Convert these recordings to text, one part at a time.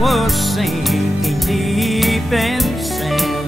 was sinking deep in sin.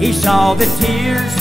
He saw the tears,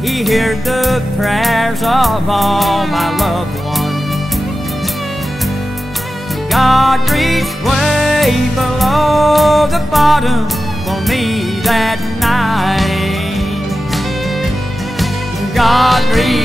he heard the prayers of all my loved ones. God reached way below the bottom for me that night. God reached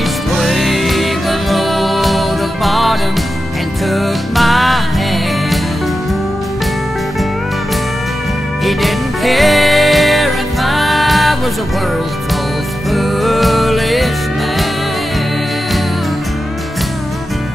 was a world's most foolish man.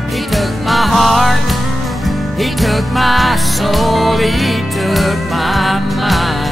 He took my heart, he took my soul, he took my mind.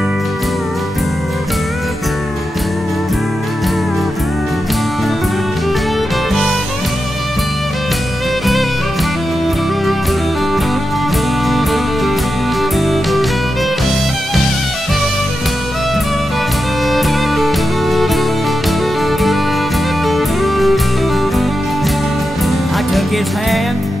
His hand,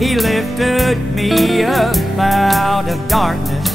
he lifted me up out of darkness.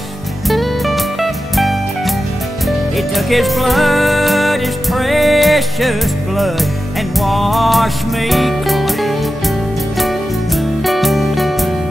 He took his blood, his precious blood, and washed me clean.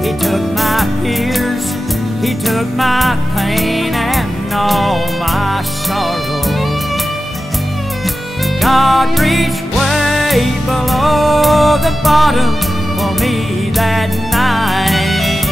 He took my tears, he took my pain and all my sorrow. Bottom for me that night.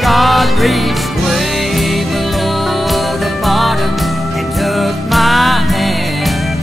God reached way below the bottom and took my hand.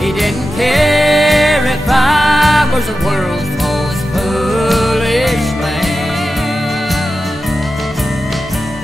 He didn't care if I was the world's most foolish man.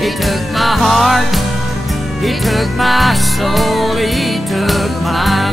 He took my heart. He took my soul, he took my